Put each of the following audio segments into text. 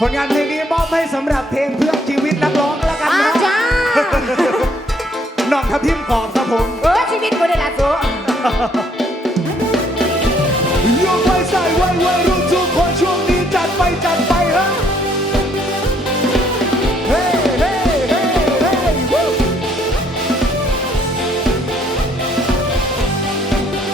ผลงานเพลงนี้มอบให้สำหรับเพลงเพื่อชีวิตนักร้องแล้วกันมานะจ้า น้องทับทิมขอบครับผม เออชีวิตกูได้ละโซยกไว้ใส่ไว้ไว้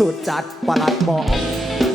สุดจัดประหลัดบอก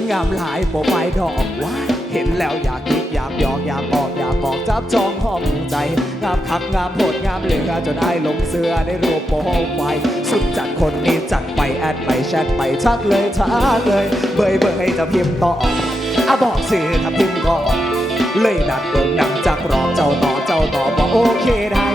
งามหลายโปรไฟดอกว่า เห็นแล้วอยากคิดอยากยอกอยากบอกอยากบอกจับจองห้องใจงามคักงามโหดงามเหลือจนไอ้ลงเสื้อในรูปโปรไฟล์สุดจัดคนนี้จัดไปแอดไปแชทไปชักเลยชักเลย เบยเบยจะพิมพ์ต่ออะบอกสื่อทำพิมพ์ก่อนเลยนัดเบิ่งหนังจากรอบเจ้าต่อเจ้าต่อบอกโอเคได้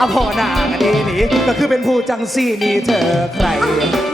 อะพอหน้ากันดีนี่ก็คือเป็นผู้จังซี่นี่เธอใคร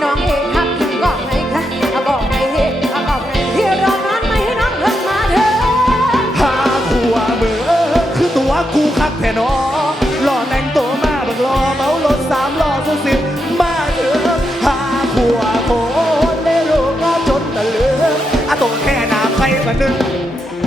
น้อง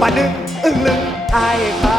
มานึงอึ้งลึงไอ้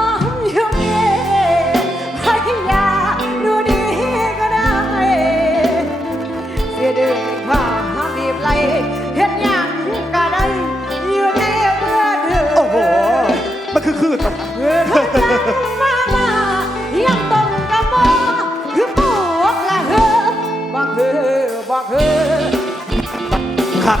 คัก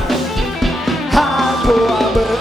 หาตัวเบอร์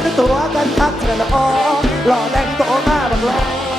คือตัวกันคักเธอละออหล่อแต่งตัวมาบังรอ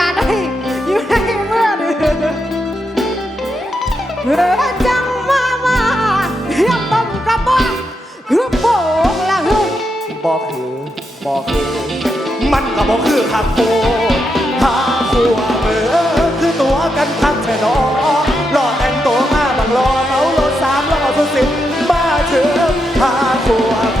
กันทักแท่นอหล่อแต่งตัวมาบังรอเมารถสามล้อสุดสิบมาเถือะหาขัวโค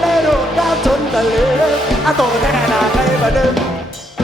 ได้รูปดาวจนตะลืออะโตแน่นาใครมาดึง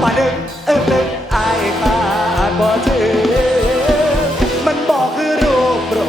มาดึงเอิ้งดึงไอ้ขาดบ่ถือมันบอกคือรูปโปร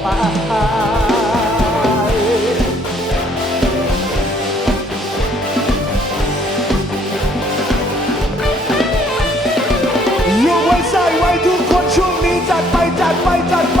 ไฟล์ยกไว้ใส่ไว้ทุกคน ช่วงนี้จัดไปจัดไปจัดไป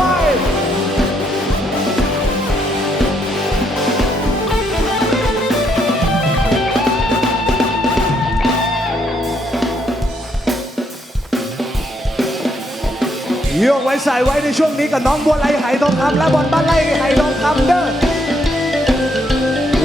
ยกไว้ใส่ไว้ในช่วงนี้กับน้องบัวไลไหทองคำและบอลบ้านไล่ไหทองคำเด้อ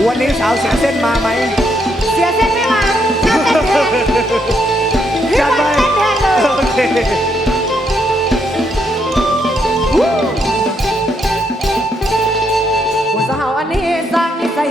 วันนี้สาวเสียเส้นมาไหมเสียเส้นไม่มาเต้นแทนพี่จัดบไปอลเต้นแทนเลยโอเค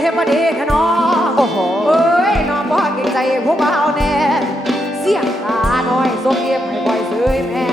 างนิสัยให้พอดีแค่นอโอ้โหเอ้ยน้องบอกเก่งใจพวกเราแน่เสียงตาหน่อยส่งเงียบให้บ่อยเสยแม่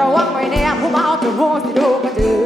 ระวังไว้แน่ผู้เมาจะโหสิดูก็จือ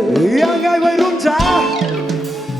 ยังไงวัยรุ่นจ๋า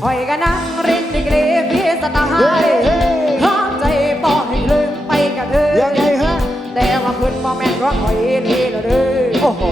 คอยก็นั่งรินดิกเลพี่สไตเฮ้ยล์เฮ้ยห้ามใจปอให้ลืมไปกับเธอยังไงฮะแต่ว่าเพื้นบ่แม่นร้องคอยลีละเด้อโอ้โห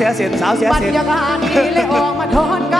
เสียเสียนสาวเสียเสียน ยากาศดีเลยออกมาทอนกัน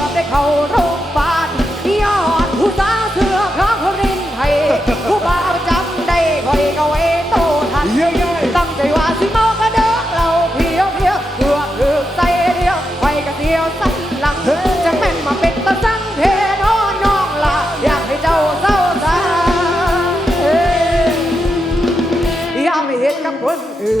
กับคนอื่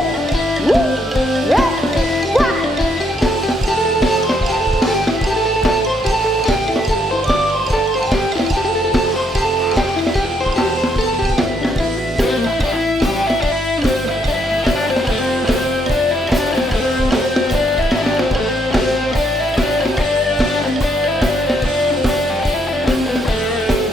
น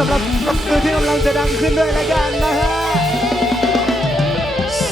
สำหรับมือที่กำลังจะดังขึ้นด้วยละกันนะฮะ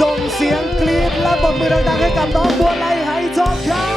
ส่งเสียงกรี๊ดและปรบมือดังๆให้กับน้องบัวไลไหทองครั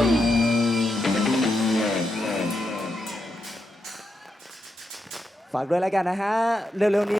บฝากด้วยแล้กันนะฮะ เร็วๆนี้